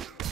team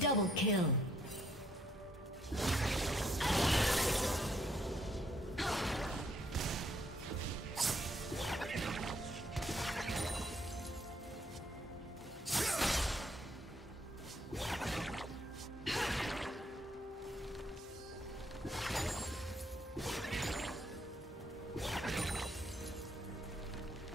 double kill.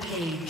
Rampage.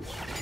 Yeah.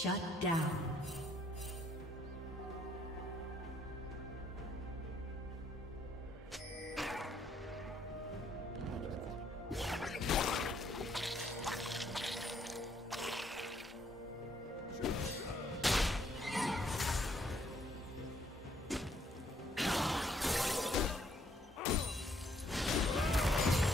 Shut down.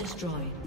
destroyed.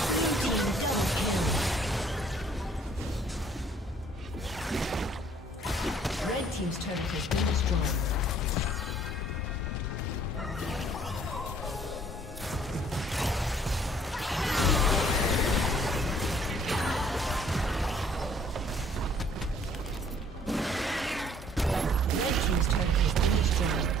soon.